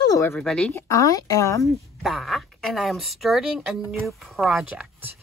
Hello everybody, I am back and I am starting a new project.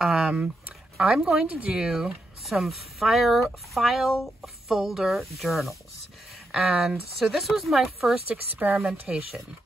Um, I'm going to do some fire file folder journals. And so this was my first experimentation.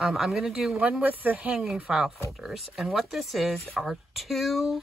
Um, I'm going to do one with the hanging file folders. And what this is are two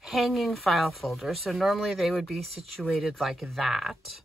hanging file folders. So normally they would be situated like that.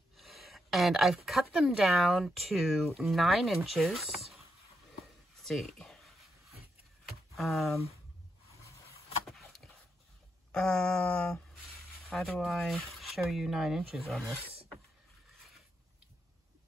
And I've cut them down to nine inches see. Um, uh, how do I show you nine inches on this?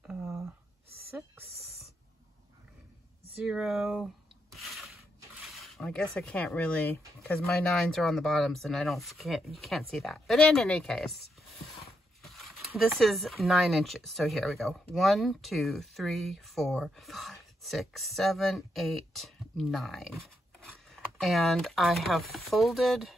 Uh, six, zero. I guess I can't really, because my nines are on the bottoms and I don't, can't, you can't see that. But in any case, this is nine inches. So here we go. One, two, three, four, five, six, seven, eight, nine. And I have folded,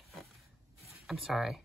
I'm sorry,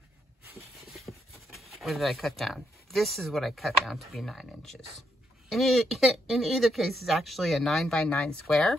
what did I cut down? This is what I cut down to be nine inches. In, e in either case, it's actually a nine by nine square.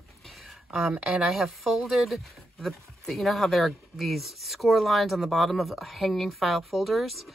Um, and I have folded the, the, you know how there are these score lines on the bottom of hanging file folders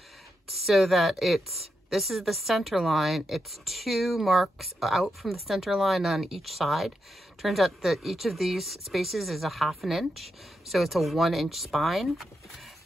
so that it's this is the center line. It's two marks out from the center line on each side. Turns out that each of these spaces is a half an inch. So it's a one inch spine.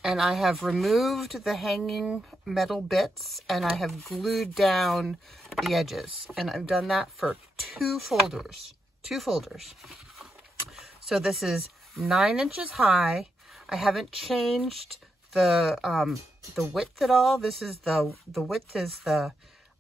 And I have removed the hanging metal bits and I have glued down the edges. And I've done that for two folders, two folders. So this is nine inches high. I haven't changed the um, the width at all. This is the, the width is the,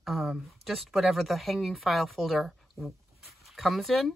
um, just whatever the hanging file folder comes in.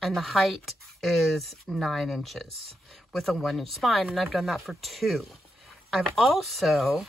And the height is nine inches with a one inch spine. And I've done that for two. I've also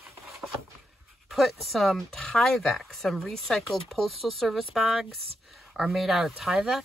put some Tyvek, some recycled postal service bags are made out of Tyvek.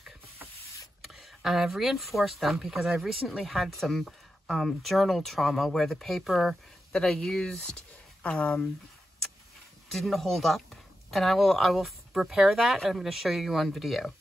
And I've reinforced them because I've recently had some um, journal trauma where the paper that I used um, didn't hold up. And I will, I will repair that and I'm going to show you on video.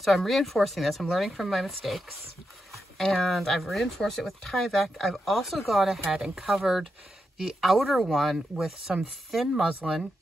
So I'm reinforcing this. I'm learning from my mistakes. And I've reinforced it with Tyvek. I've also gone ahead and covered the outer one with some thin muslin.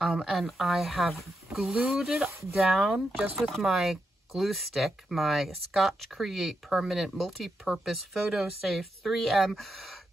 Um, and I have glued it down just with my glue stick, my Scotch Create Permanent Multi-Purpose Photo Safe 3M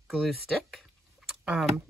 glue stick. Um,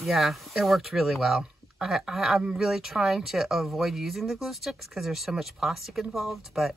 yeah, it worked really well. I, I, am really trying to avoid using the glue sticks because there's so much plastic involved, but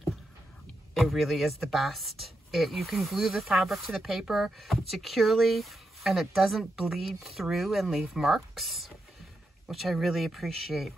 it really is the best. It, you can glue the fabric to the paper securely and it doesn't bleed through and leave marks, which I really appreciate.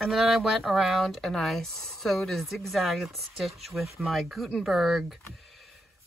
And then I went around and I sewed a zigzag stitch with my Gutermann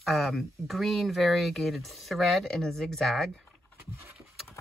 um, green variegated thread in a zigzag.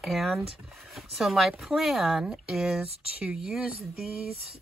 And so my plan is to use these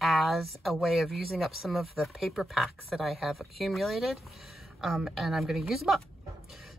as a way of using up some of the paper packs that I have accumulated. Um, and I'm going to use them up.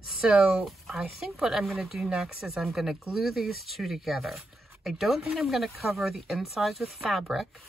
So I think what I'm going to do next is I'm going to glue these two together. I don't think I'm going to cover the insides with fabric.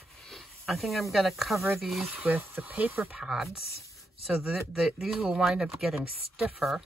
I think I'm going to cover these with the paper pads so that the, these will wind up getting stiffer.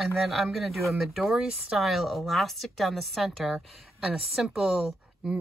And then I'm going to do a Midori style elastic down the center and a simple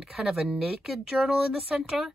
kind of a naked journal in the center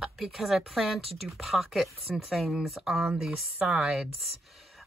uh, because I plan to do pockets and things on these sides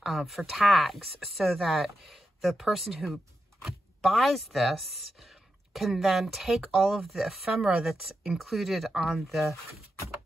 uh, for tags so that the person who buys this can then take all of the ephemera that's included on the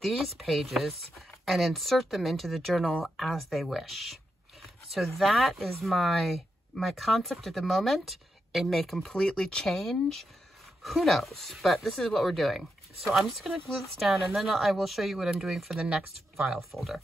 these pages and insert them into the journal as they wish. So that is my my concept at the moment. It may completely change. Who knows? But this is what we're doing. So I'm just going to glue this down and then I will show you what I'm doing for the next file folder.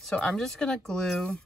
So I'm just going to glue.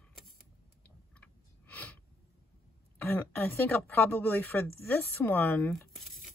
And I think I'll probably, for this one,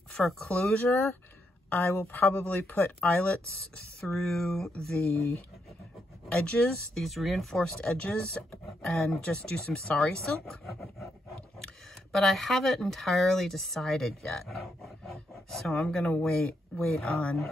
for closure, I will probably put eyelets through the edges, these reinforced edges, and just do some sari silk. But I haven't entirely decided yet. So I'm gonna wait, wait on,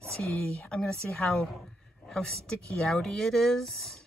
see, I'm gonna see how, how sticky outy it is.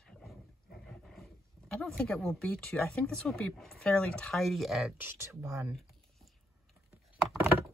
I don't think it will be too, I think this will be fairly tidy edged one,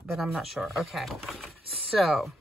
but I'm not sure. Okay, so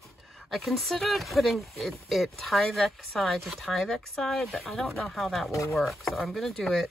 I considered putting it, it Tyvek side to Tyvek side, but I don't know how that will work. So I'm gonna do it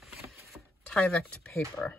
Tyvek to paper.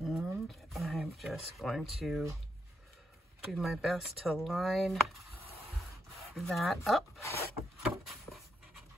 And I'm just going to do my best to line that up.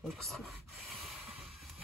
Looks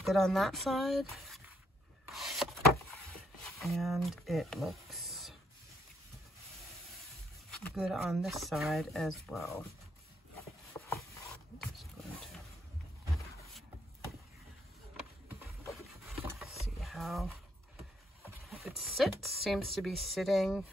good on that side. And it looks good on this side as well. see how it sits. Seems to be sitting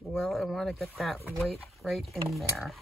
well. I want to get that weight right in there.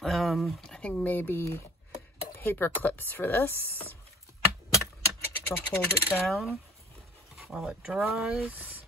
Um, I think maybe paper clips for this to hold it down while it dries.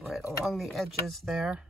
Right along the edges there.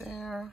there.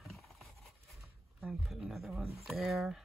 And put another one there.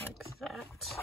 Like that.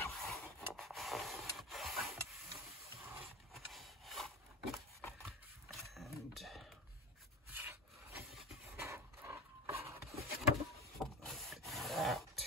And that.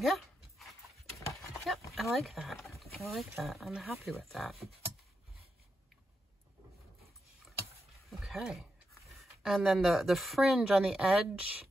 Yeah. Yep, I like that. I like that. I'm happy with that. Okay. And then the, the fringe on the edge,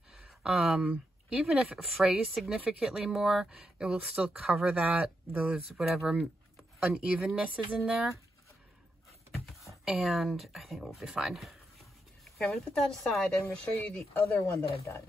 um, even if it frays significantly more, it will still cover that, those whatever unevenness is in there. And I think it will be fine. Okay, I'm to put that aside. I'm to show you the other one that I've done.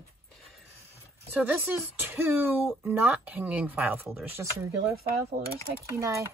So this is two not hanging file folders, just regular file folders. Hi, Kenai.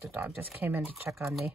The dog just came in to check on me.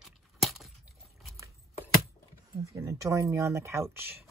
He's to join me on the couch.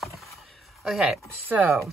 Okay, so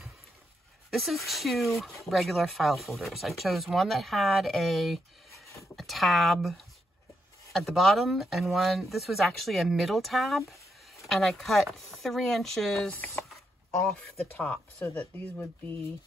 this is two regular file folders. I chose one that had a, a tab at the bottom and one, this was actually a middle tab. And I cut three inches off the top so that these would be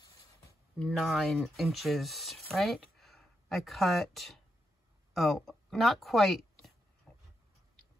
nine inches, right? I cut, oh, not quite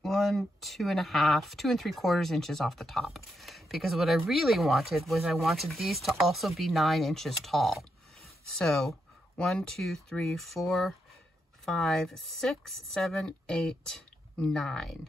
one, two and a half, two and three quarters inches off the top. Because what I really wanted was I wanted these to also be nine inches tall. So one, two, three, four, five, six, seven, eight, nine.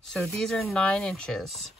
So these are nine inches.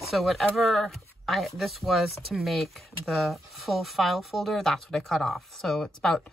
So whatever I this was to make the full file folder, that's what I cut off. So it's about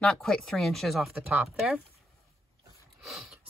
not quite three inches off the top there.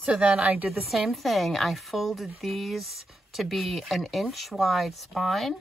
So then I did the same thing. I folded these to be an inch wide spine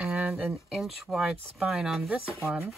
and an inch wide spine on this one.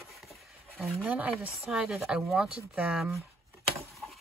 And then I decided I wanted them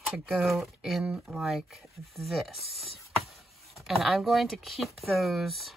to go in like this. And I'm going to keep those,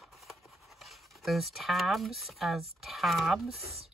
those tabs as tabs.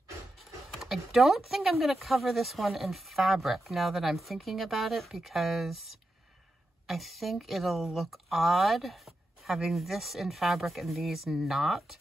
I don't think I'm going to cover this one in fabric now that I'm thinking about it because I think it'll look odd having this in fabric and these not.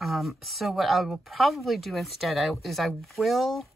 Um, so what I will probably do instead I, is I will,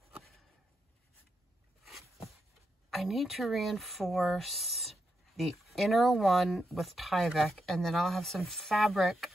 I need to reinforce the inner one with Tyvek and then I'll have some fabric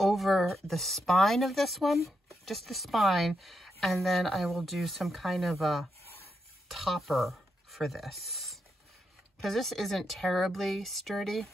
over the spine of this one, just the spine, and then I will do some kind of a topper for this because this isn't terribly sturdy.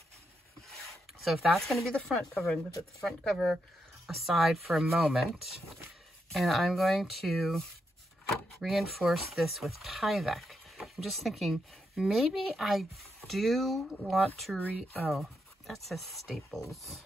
So if that's going to be the front cover, I'm going to put the front cover aside for a moment. And I'm going to reinforce this with Tyvek. I'm just thinking, maybe I do want to re, oh, that says Staples.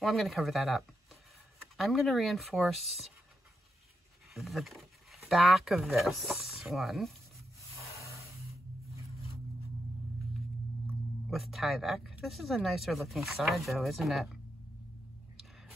Well, I'm going to cover that up. I'm going to reinforce the back of this one with Tyvek. This is a nicer looking side though, isn't it?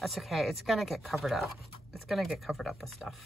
That's okay. It's to get covered up. It's to get covered up with stuff.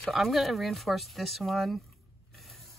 So I'm to reinforce this one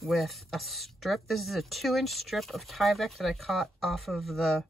with a strip. This is a two inch strip of Tyvek that I caught off of the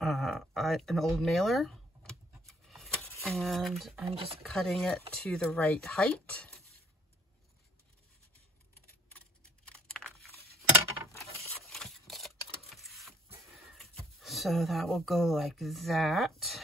uh, an old mailer. And I'm just cutting it to the right height. So that will go like that.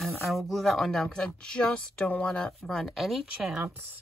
And I will glue that one down because I just don't want to run any chance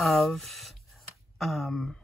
of um,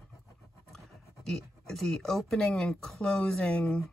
the, the opening and closing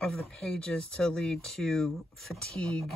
of the pages to lead to fatigue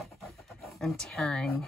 and tearing,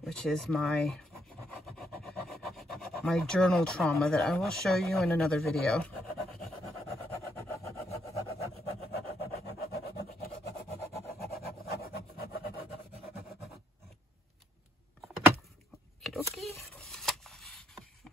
which is my my journal trauma that I will show you in another video. Okie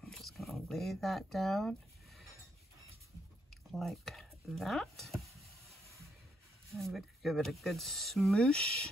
I'm just going to lay that down like that. And we give it a good smoosh.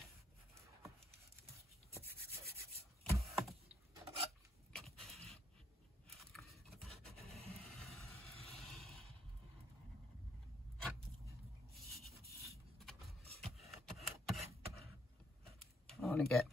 I want to get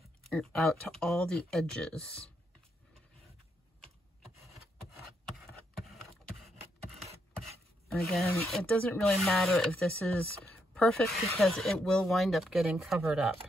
out to all the edges. And again, it doesn't really matter if this is perfect because it will wind up getting covered up.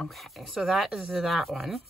Okay, so that is that one.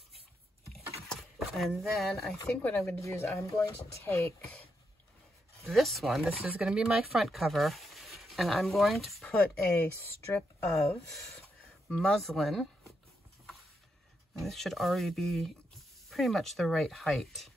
And then I think what I'm going to do is I'm going to take this one. This is going to be my front cover. And I'm going to put a strip of muslin and this should already be pretty much the right height.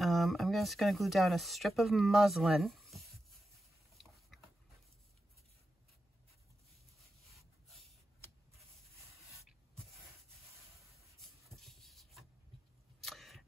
Um, I'm just going to glue down a strip of muslin.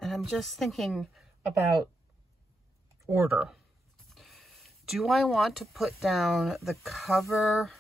And I'm just thinking about order. Do I want to put down the cover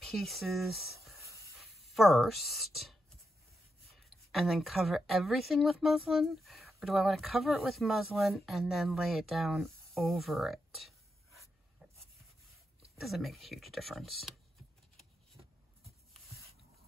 pieces first and then cover everything with muslin? Or do I want to cover it with muslin and then lay it down over it? Doesn't make a huge difference.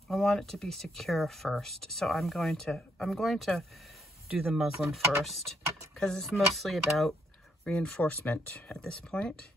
I want it to be secure first. So I'm going to, I'm going to do the muslin first because it's mostly about reinforcement at this point.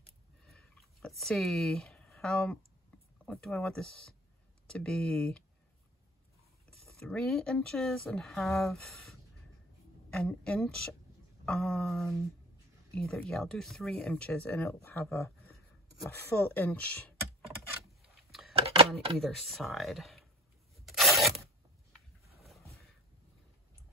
Let's see how, what do I want this to be? Three inches and have an inch on either, yeah, I'll do three inches and it'll have a, a full inch on either side.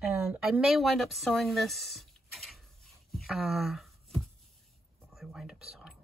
And I may wind up sewing this, uh, I wind up sewing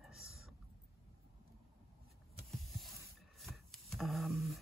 Um,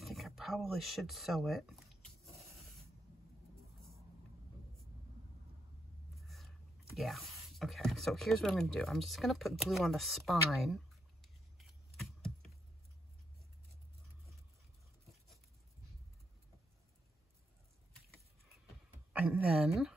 I think I probably should sew it. Yeah, okay. So here's what I'm to do. I'm just to put glue on the spine. And then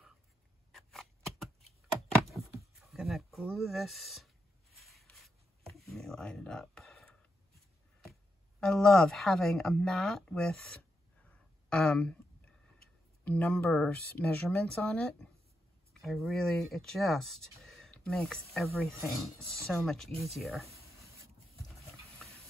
I'm to glue this. Let me line it up. I love having a mat with um, numbers, measurements on it. I really, it just makes everything so much easier.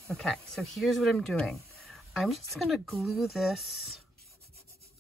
Okay, so here's what I'm doing. I'm just going to glue this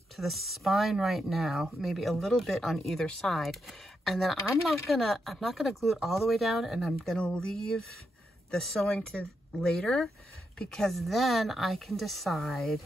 to the spine right now, maybe a little bit on either side. And then I'm not gonna, I'm not gonna glue it all the way down and I'm gonna leave the sewing to later because then I can decide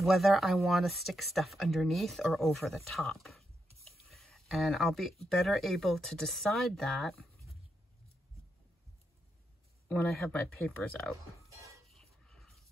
whether I want to stick stuff underneath or over the top. And I'll be better able to decide that when I have my papers out.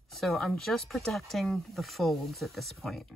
So I'm just protecting the folds at this point,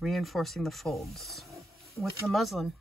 reinforcing the folds with the muslin.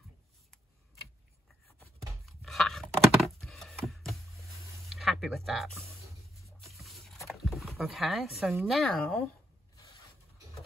Ha! Happy with that. Okay, so now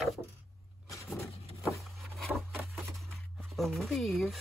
I believe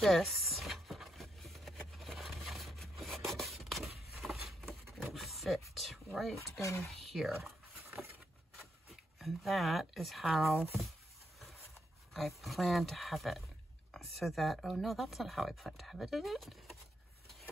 this will fit right in here. And that is how I plan to have it. So that, oh no, that's not how I plan to have it, is it?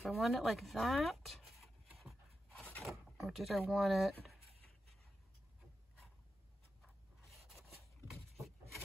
Do I want it like that? Or did I want it?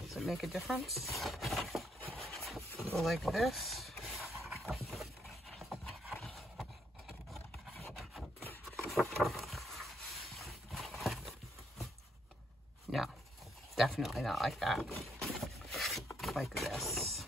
Does it make a difference? Go like this. No, definitely not like that. Like this.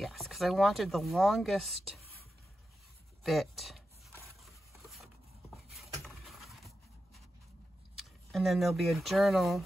Yes, because I wanted the longest bit. And then there'll be a journal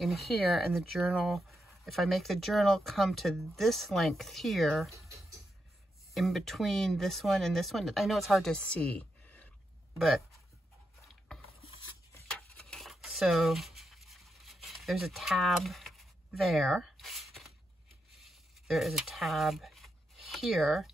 in here and the journal, if I make the journal come to this length here, in between this one and this one, I know it's hard to see, but so there's a tab there. There is a tab here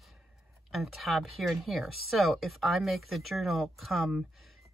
and a tab here and here. So if I make the journal come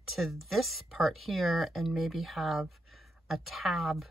to this part here and maybe have a tab,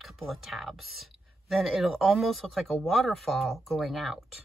a couple of tabs, then it'll almost look like a waterfall going out.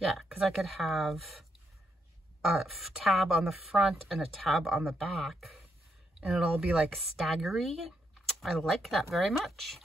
Yeah, because I could have a tab on the front and a tab on the back and it'll be like staggery. I like that very much.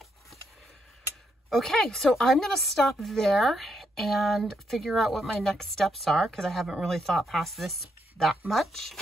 Okay, so I'm going to stop there and figure out what my next steps are because I haven't really thought past this that much.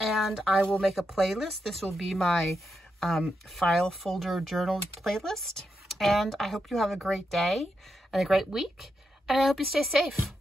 And I will make a playlist. This will be my um, file folder journal playlist. And I hope you have a great day and a great week. And I hope you stay safe.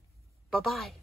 Bye-bye.